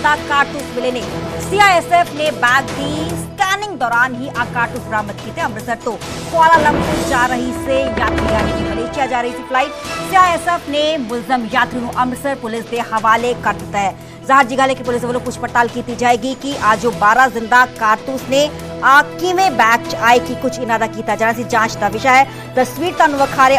ਜ਼ਿੰਦਾ ਕਾਰਤੂਸ ਮਿਲੇ ਨੇ ਸੀਆਈਐਸਐਫ ਨੇ ਬੈਗ ਦੀ ਸਕੈਨਿੰਗ ਦੌਰਾਨ ਹੀ ਆ ਕਾਰਤੂਸ ਬਰਾਮਦ ਕੀਤੇ ਅੰਮ੍ਰਿਤਸਰ ਤੋਂ ਕੁਆਲਾਲੰਪੁਰ ਜਾ ਰਹੀ ਸੇ ਯਾਤਰੀ ਯਾਨੀ ਕਿ ਮਲੇਸ਼ੀਆ ਜਾ ਰਹੀ ਸੀ ਫਲਾਈਟ ਸੀਆਈਐਸਐਫ ਨੇ ਮੁਲਜ਼ਮ ਯਾਤਰੀ ਨੂੰ ਅੰਮ੍ਰਿਤਸਰ ਪੁਲਿਸ ਦੇ ਹਵਾਲੇ ਕਰ ਦਿੱਤਾ ਹੈ ਜ਼ਾਹਰ ਜੀ ਗੱਲ ਹੈ ਕਿ ਪੁਲਿਸ ਵੱਲੋਂ ਪੁੱਛ ਪੜਤਾਲ ਕੀਤੀ ਜਾਏਗੀ ਕਿ ਆ ਜੋ 12 ਜ਼ਿੰਦਾ ਕਾਰਤੂਸ ਨੇ ਆ ਕਿਵੇਂ ਬੈਗ ਚ ਆਏ ਕਿ ਕੁਝ ਇਹਨਾਂ ਦਾ ਕੀਤਾ ਜਾਣਾ ਸੀ ਜਾਂਚ ਦਾ ਵਿਸ਼ਾ ਹੈ ਤਸਵੀਰ ਤੁਹਾਨੂੰ ਵਿਖਾ ਰਹੇ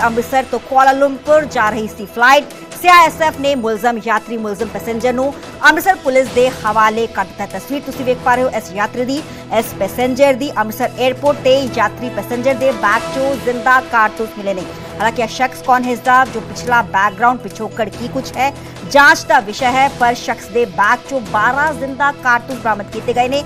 ਅੰਮ੍ਰਿਤਸਰ ਤੋਂ ਕੁਆਲਾਲੰਪੁਰ ਜਾ ਰਹੀ ਸੀ ਫਲਾਈਟ ਸੀਆਈਐਸਐਫ ਨੇ ਮੁਲਜ਼ਮ ਯਾਤਰੀ ਮੁਲਜ਼ਮ ਪੈਸੇਂਜਰ ਨੂੰ ਅੰਮ੍ਰਿਤਸਰ ਪੁਲਿਸ ਦੇ ਹਵਾਲੇ ਕਰ ਦਿੱਤਾ ਹੈ। ਤਸਵੀਰ ਤੁਸੀਂ ਵੇਖ ਪਾ ਰਹੇ ਹੋ ਇਸ ਯਾਤਰੀ ਦੀ ਇਸ ਪੈਸੇਂਜਰ ਦੀ ਅੰਮ੍ਰਿਤਸਰ 에ਅਰਪੋਰਟ ਤੇ ਯਾਤਰੀ ਪੈਸੇਂਜਰ ਦੇ ਬੈਗ ਚੋਂ ਜ਼ਿੰਦਾ ਕਾਰਤੂਸ ਮਿਲੇ ਨੇ ਹਾਲਾਂਕਿ ਇਹ ਸ਼ਖਸ ਕੌਣ ਹੈ ਇਸਦਾ ਜੋ ਪਿਛਲਾ ਬੈਕਗ੍ਰਾਉਂਡ ਪਿਛੋਕੜ ਕੀ ਕੁਝ ਹੈ ਜਾਂਚ ਦਾ ਵਿਸ਼ਾ ਹੈ ਪਰ ਸ਼ਖਸ ਦੇ ਬੈਗ ਚੋਂ 12 ਜ਼ਿੰਦਾ ਕਾਰਤੂਸ ਬਰਾਮਦ ਕੀਤੇ ਗਏ ਨੇ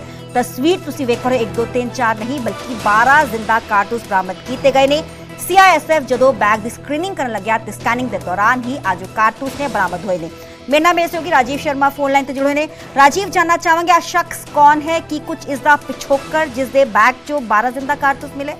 ਤਸਵੀਰ ਤੁਸੀਂ ਵੇਖ ਰਹੇ ਹੋ 1 2 3 4 ਨਹੀਂ ਬਲਕਿ 12 ਜ਼ਿੰਦਾ ਕਾਰਤੂਸ ਬਰਾਮਦ ਕੀਤੇ ਗਏ ਨੇ ਸੀਆਈਐਸਐਫ ਜਦੋਂ ਬੈਗ ਦੀ ਸਕਰੀਨਿੰਗ ਕਰਨ ਲੱਗਿਆ ਤੇ ਸਕੈਨਿੰਗ ਦੇ ਦੌਰਾਨ ਹੀ ਅੱਜ ਉਹ ਕਾਰਤੂਸ ਨੇ ਬਰਾਮਦ ਹੋਏ ਨੇ। ਮੇਰੇ ਨਾਲ ਮੇਰੇ ਸਹਿਯੋਗੀ ਰਾਜੀਵ ਸ਼ਰਮਾ ਫੋਨ ਲਾਈਨ ਤੇ ਜੁੜੇ ਨੇ। ਰਾਜੀਵ, ਜਾਨਣਾ ਚਾਹਾਂਗੇ ਆ ਸ਼ਖਸ ਕੌਣ ਹੈ, ਕੀ ਕੁਝ ਇਸ ਦਾ ਪਿਛੋਕੜ ਜਿਸ ਦੇ ਬੈਗ ਚੋਂ 12 ਦਾ ਕਾਰਤੂਸ ਮਿਲੇ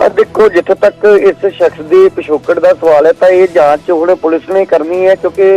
ਆ ਦੇਖੋ ਜਿੱਥੇ ਤੱਕ ਇਸ ਸ਼ਖਸ ਦੀ ਪਿਛੋਕੜ ਦਾ ਸਵਾਲ ਹੈ ਤਾਂ ਇਹ ਜਾਂਚ ਹੁਣ ਪੁਲਿਸ ਨੇ ਕਰਨੀ ਹੈ ਕਿਉਂਕਿ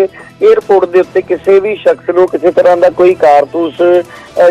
에ਅਰਪੋਰਟ ਦੇ ਉੱਤੇ ਕਿਸੇ ਵੀ ਸ਼ਖਸ ਨੂੰ ਕਿਸੇ ਤਰ੍ਹਾਂ ਦਾ ਕੋਈ ਕਾਰਤੂਸ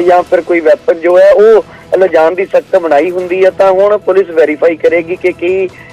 ਜਾਂ ਫਿਰ ਕੋਈ ਵੈਪਨ ਜੋ ਹੈ ਉਹ ਲਿਜਾਣ ਦੀ ਸਖਤ ਮਨਾਹੀ ਹੁੰਦੀ ਹੈ ਤਾਂ ਹੁਣ ਪੁਲਿਸ ਵੈਰੀਫਾਈ ਕਰੇਗੀ ਕਿ ਕੀ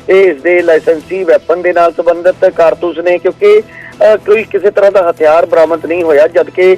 ਇਹ ਇਸ ਦੇ ਲਾਇਸੈਂਸੀ ਵੈਪਨ ਦੇ ਨਾਲ ਸੰਬੰਧਿਤ ਕਾਰਤੂਸ ਨੇ ਕਿਉਂਕਿ ਕੋਈ ਕਿਸੇ ਤਰ੍ਹਾਂ ਦਾ ਹਥਿਆਰ ਬਰਾਮਦ ਨਹੀਂ ਹੋਇਆ ਜਦਕਿ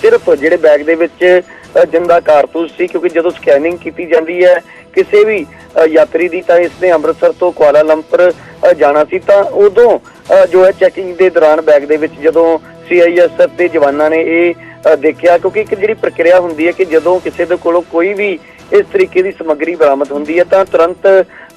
ਸਿਰਫ ਜਿਹੜੇ ਬੈਗ ਦੇ ਵਿੱਚ ਅ, ਜਿੰਦਾ ਕਾਰਤੂਸ ਸੀ ਕਿਉਂਕਿ ਜਦੋਂ ਸਕੈਨਿੰਗ ਕੀਤੀ ਜਾਂਦੀ ਹੈ ਕਿਸੇ ਵੀ ਯਾਤਰੀ ਦੀ ਤਾਂ ਇਸਨੇ ਅੰਮ੍ਰਿਤਸਰ ਤੋਂ ਕੁਆਲਾਲੰਪੁਰ ਅ, ਜਾਣਾ ਸੀ ਤਾਂ ਉਦੋਂ ਜੋ ਹੈ ਚੈਕਿੰਗ ਦੇ ਦੌਰਾਨ ਬੈਗ ਦੇ ਵਿੱਚ ਜਦੋਂ ਸੀਆਈਐਸਐਫ ਦੇ ਜਵਾਨਾਂ ਨੇ ਇਹ ਦੇਖਿਆ ਕਿਉਂਕਿ ਇੱਕ ਜਿਹੜੀ ਪ੍ਰਕਿਰਿਆ ਹੁੰਦੀ ਹੈ ਕਿ ਜਦੋਂ ਕਿਸੇ ਦੇ ਕੋਲੋਂ ਕੋਈ ਵੀ ਇਸ ਤਰੀਕੇ ਦੀ ਸਮੱਗਰੀ ਬਰਾਮਦ ਹੁੰਦੀ ਹੈ ਤਾਂ ਤੁਰੰਤ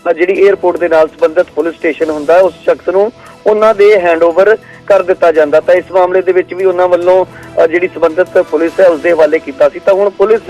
ਜਿਹੜੀ 에ਅਰਪੋਰਟ ਦੇ ਨਾਲ ਸੰਬੰਧਿਤ ਪੁਲਿਸ ਸਟੇਸ਼ਨ ਹੁੰਦਾ ਉਸ ਸ਼ਖਸ ਨੂੰ ਉਹਨਾਂ ਦੇ ਹੈਂਡਓਵਰ ਕਰ ਦਿੱਤਾ ਜਾਂਦਾ ਤਾਂ ਇਸ ਮਾਮਲੇ ਦੇ ਵਿੱਚ ਵੀ ਉਹਨਾਂ ਵੱਲੋਂ ਜਿਹੜੀ ਸੰਬੰਧਿਤ ਪੁਲਿਸ ਹੈ ਉਸ ਦੇ ਹਵਾਲੇ ਕੀਤਾ ਸੀ ਤਾਂ ਹੁਣ ਪੁਲਿਸ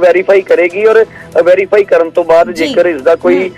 ਵੈਰੀਫਾਈ ਕਰੇਗੀ ਔਰ ਵੈਰੀਫਾਈ ਕਰਨ ਤੋਂ ਬਾਅਦ। ਜੇਕਰ ਇਸ ਦਾ ਕੋਈ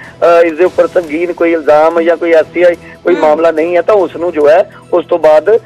ਇਸ ਦੇ ਉੱਪਰ ਸੰਗੀਨ ਕੋਈ ਇਲਜ਼ਾਮ ਜਾਂ ਕੋਈ ਐਸਸੀਆਈ ਕੋਈ। ਮਾਮਲਾ ਨਹੀਂ ਹੈ ਤਾਂ ਉਸ ਨੂੰ ਜੋ ਹੈ ਉਸ ਤੋਂ ਬਾਅਦ ਅ,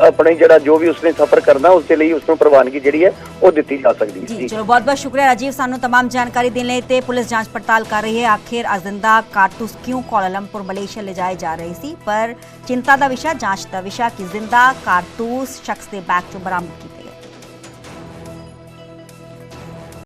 ਆਪਣੇ ਜਿਹੜਾ ਜੋ ਵੀ ਉਸਨੇ ਸਫ਼ਰ ਕਰਨਾ ਉਸ ਦੇ ਲਈ ਉਸ ਨੂੰ ਪ੍ਰਵਾਨਗੀ ਜਿਹੜੀ ਹੈ ਉਹ ਦਿੱਤੀ ਜਾ ਸਕਦੀ ਹੈ ਜੀ ਚਲੋ ਬਹੁਤ ਬਹੁਤ ਸ਼ੁਕਰੀਆ ਰਾਜੀਵ ਸਾਨੂੰ तमाम ਜਾਣਕਾਰੀ ਦੇਣ ਲਈ ਤੇ ਪੁਲਿਸ ਜਾਂਚ ਪੜਤਾਲ ਕਰ ਰਹੀ ਹੈ ਆਖਿਰ ਅਜ਼ਿੰਦਾ ਕਾਰਤੂਸ ਕਿਉਂ ਕੋਲਾਲੰਪੁਰ ਮਲੇਸ਼ੀਆ ਲੈ ਜਾਏ ਜਾ ਰਹੇ ਸੀ ਪਰ ਚਿੰਤਾ ਦਾ ਵਿਸ਼ਾ ਜਾਂਚ ਦਾ ਵਿਸ਼ਾ ਕਿ ਜ਼ਿੰਦਾ ਕਾਰਤੂਸ ਸ਼ਖਸ ਦੇ ਬੈਗ ਚੋਂ ਬਰਾਮਦ ਕੀਤੇ